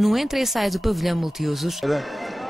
No entra e sai do pavilhão multiusos,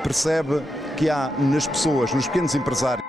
percebe que há nas pessoas, nos pequenos empresários,